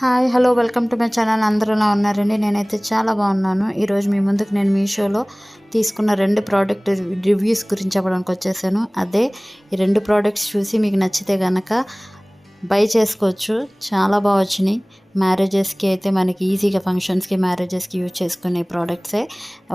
Hi hello welcome to my channel. అందరూలా ఉన్నారండి? నేనైతే చాలా బాగున్నాను. ఈరోజు మీ ముందుకు నేను మీషోలో తీసుకున్న రెండు ప్రోడక్ట్ రివ్యూస్ గురించి చెప్పడానికి వచ్చేసాను. అదే ఈ రెండు ప్రోడక్ట్స్ చూసి మీకు నచ్చితే కనుక బై చేసుకోవచ్చు. చాలా బాగా వచ్చినాయి. మ్యారేజెస్కి అయితే మనకి ఈజీగా ఫంక్షన్స్కి మ్యారేజెస్కి యూజ్ చేసుకునే ప్రోడక్ట్సే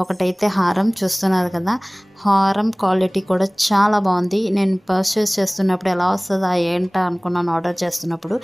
ఒకటైతే హారం. చూస్తున్నారు కదా హారం క్వాలిటీ కూడా చాలా బాగుంది. నేను పర్చేస్ చేస్తున్నప్పుడు ఎలా వస్తుందా ఏంటా అనుకున్నాను ఆర్డర్ చేస్తున్నప్పుడు.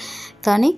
కానీ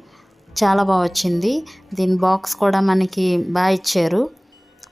చాలా బాగా వచ్చింది. దీని బాక్స్ కూడా మనకి బాగా ఇచ్చారు.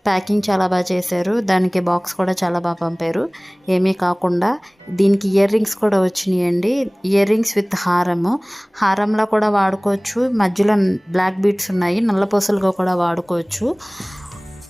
ప్యాకింగ్ చాలా బాగా చేశారు. దానికి బాక్స్ కూడా చాలా బాగా పంపారు. ఏమీ కాకుండా దీనికి ఇయర్ రింగ్స్ కూడా వచ్చినాయండి. ఇయర్ రింగ్స్ విత్ హారము. హారంలో కూడా వాడుకోవచ్చు. మధ్యలో బ్లాక్ బీట్స్ ఉన్నాయి. నల్లపూసలుగా కూడా వాడుకోవచ్చు.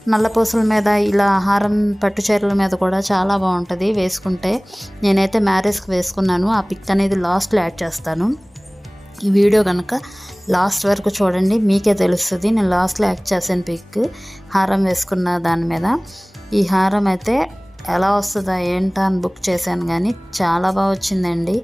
నల్లపూసల మీద ఇలా హారం పట్టు చీరల మీద కూడా చాలా బాగుంటుంది వేసుకుంటే. నేనైతే మ్యారేజ్కి వేసుకున్నాను. ఆ పిక్ అనేది లాస్ట్లో యాడ్ చేస్తాను. ఈ వీడియో కనుక లాస్ట్ వరకు చూడండి మీకే తెలుస్తుంది. నేను లాస్ట్లో యాక్ట్ చేశాను పిక్ హారం వేసుకున్న దాని మీద. ఈ హారం అయితే ఎలా వస్తుందా ఏంటా అని బుక్ చేశాను కానీ చాలా బాగా వచ్చిందండి.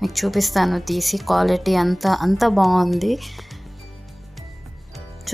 మీకు చూపిస్తాను తీసి క్వాలిటీ అంతా అంతా బాగుంది.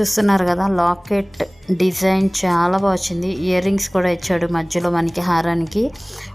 చూస్తున్నారు కదా లాకెట్ డిజైన్ చాలా బాగా వచ్చింది. ఇయర్ రింగ్స్ కూడా ఇచ్చాడు మధ్యలో మనకి హారానికి.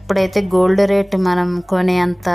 ఇప్పుడైతే గోల్డ్ రేట్ మనం కొనే అంత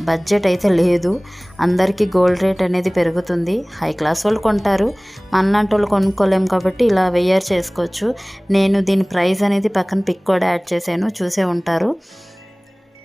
బడ్జెట్ అయితే లేదు. అందరికీ గోల్డ్ రేట్ అనేది పెరుగుతుంది. హై క్లాస్ వాళ్ళు కొంటారు. మనలాంటి వాళ్ళు కొనుక్కోలేము కాబట్టి ఇలా వెయ్యర్ చేసుకోవచ్చు. నేను దీని ప్రైస్ అనేది పక్కన పిక్ కూడా యాడ్ చేశాను. చూసే ఉంటారు.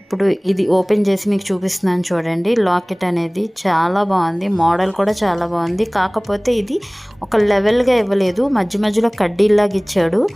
ఇప్పుడు ఇది ఓపెన్ చేసి మీకు చూపిస్తున్నాను చూడండి. లాకెట్ అనేది చాలా బాగుంది. మోడల్ కూడా చాలా బాగుంది. కాకపోతే ఇది ఒక లెవెల్గా ఇవ్వలేదు. మధ్య మధ్యలో కడ్డీలాగా ఇచ్చాడు.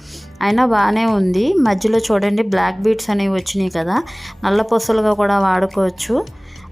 అయినా బాగానే ఉంది. మధ్యలో చూడండి బ్లాక్ బీట్స్ అనేవి వచ్చినాయి కదా. నల్ల పొసలుగా కూడా వాడుకోవచ్చు.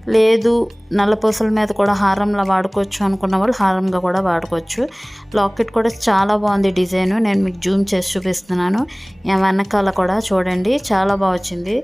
లేదు నల్ల పొసల మీద కూడా హారంలా వాడుకోవచ్చు అనుకున్న వాళ్ళు హారంగా కూడా వాడుకోవచ్చు. లాకెట్ కూడా చాలా బాగుంది డిజైన్. నేను మీకు జూమ్ చేసి చూపిస్తున్నాను. వెనకాల కూడా చూడండి. చాలా బాగా వచ్చింది.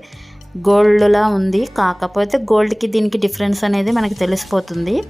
గోల్డ్లా ఉంది. కాకపోతే గోల్డ్కి దీనికి డిఫరెన్స్ అనేది మనకి తెలిసిపోతుంది.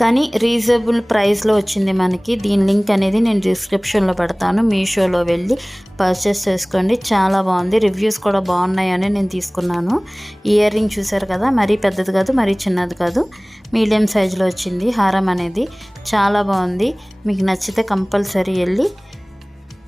కానీ రీజనబుల్ ప్రైస్లో వచ్చింది మనకి. దీని లింక్ అనేది నేను డిస్క్రిప్షన్లో పెడతాను. మీషోలో వెళ్ళి పర్చేస్ చేసుకోండి. చాలా బాగుంది. రివ్యూస్ కూడా బాగున్నాయని నేను తీసుకున్నాను. ఇయర్ రింగ్ చూసారు కదా? మరీ పెద్దది కాదు మరీ చిన్నది కాదు. మీడియం సైజులో వచ్చింది. హారం అనేది చాలా బాగుంది. మీకు నచ్చితే కంపల్సరీ వెళ్ళి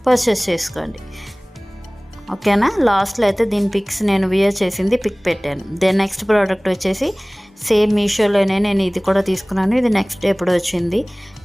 పర్చేస్ చేసుకోండి. ఓకేనా? లాస్ట్లో అయితే దీని పిక్స్ నేను వియర్ చేసింది పిక్ పెట్టాను. దెన్ నెక్స్ట్ ప్రోడక్ట్ వచ్చేసి సేమ్ మీషోలోనే నేను ఇది కూడా తీసుకున్నాను. ఇది నెక్స్ట్ ఎప్పుడు వచ్చింది?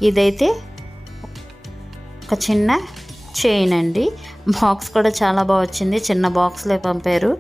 ఇదైతే ఒక చిన్న చైన్ అండి. బాక్స్ కూడా చాలా బాగా వచ్చింది. చిన్న బాక్స్లో పంపారు.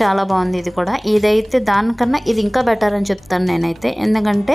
చాలా బాగుంది ఇది కూడా. ఇదైతే దానికన్నా ఇది ఇంకా బెటర్ అని చెప్తాను నేనైతే. ఎందుకంటే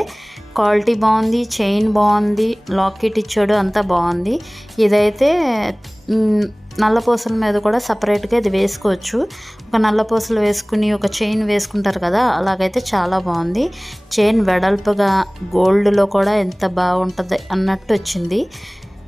క్వాలిటీ బాగుంది చైన్ బాగుంది లాకెట్ ఇచ్చాడు అంతా బాగుంది. ఇదైతే నల్ల పూసల మీద కూడా సపరేట్గా ఇది వేసుకోవచ్చు. ఒక నల్ల పూసలు వేసుకుని ఒక చైన్ వేసుకుంటారు కదా అలాగైతే చాలా బాగుంది. చైన్ వెడల్పుగా గోల్డ్లో కూడా ఎంత బాగుంటుంది అన్నట్టు వచ్చింది.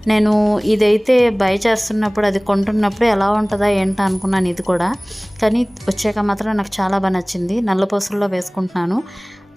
నేను ఇదైతే బై చేస్తున్నప్పుడు అది కొంటున్నప్పుడు ఎలా ఉంటుందా ఏంటో అనుకున్నాను ఇది కూడా. కానీ వచ్చాక మాత్రం నాకు చాలా బాగా నచ్చింది. నల్ల పూసల్లో వేసుకుంటున్నాను.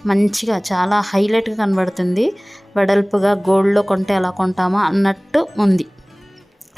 మంచిగా చాలా హైలైట్గా కనబడుతుంది. వెడల్పుగా గోల్డ్లో కొంటే ఎలా కొంటామో అన్నట్టు ఉంది.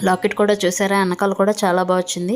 లాకెట్ కూడా చూసారా? వెనకాల కూడా చాలా బాగా వచ్చింది.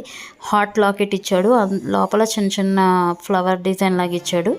హాట్ లాకెట్ ఇచ్చాడు. లోపల చిన్న చిన్న ఫ్లవర్ డిజైన్ లాగా ఇచ్చాడు.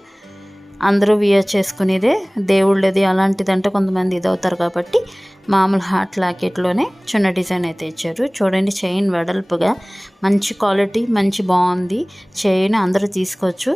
అందరూ వియర్ చేసుకునేదే దేవుళ్ళది అలాంటిదంటే కొంతమంది ఇది అవుతారు కాబట్టి మామూలు హాట్ లాకెట్లోనే చిన్న డిజైన్ అయితే ఇచ్చారు. చూడండి చైన్ వెడల్పుగా మంచి క్వాలిటీ మంచి బాగుంది. చైన్ అందరూ తీసుకోవచ్చు.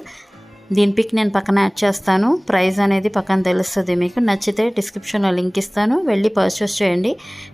దీని పిక్ నేను పక్కన యాడ్ చేస్తాను. ప్రైస్ అనేది పక్కన తెలుస్తుంది మీకు. నచ్చితే డిస్క్రిప్షన్లో లింక్ ఇస్తాను. వెళ్ళి పర్చేస్ చేయండి.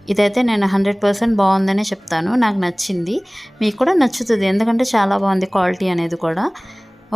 ఇదైతే నేను హండ్రెడ్ పర్సెంట్ బాగుందనే చెప్తాను. నాకు నచ్చింది. మీకు కూడా నచ్చుతుంది. ఎందుకంటే చాలా బాగుంది క్వాలిటీ అనేది కూడా.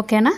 ఓకేనా?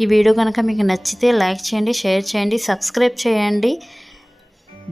ఈ వీడియో కనుక మీకు నచ్చితే లైక్ చేయండి షేర్ చేయండి సబ్స్క్రైబ్ చేయండి.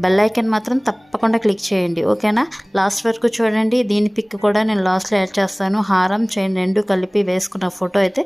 బెల్ ఐకన్ మాత్రం తప్పకుండా క్లిక్ చేయండి ఓకేనా? లాస్ట్ వరకు చూడండి దీని పిక్ కూడా నేను లాస్ట్లో యాడ్ చేస్తాను. హారం చైన్ రెండు కలిపి వేసుకున్న ఫోటో అయితే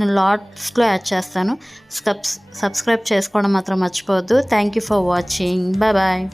నేను లాస్ట్లో యాడ్ చేస్తాను. సబ్స్క్రైబ్ చేసుకోవడం మాత్రం మర్చిపోవద్దు. Thank you for watching. Bye bye.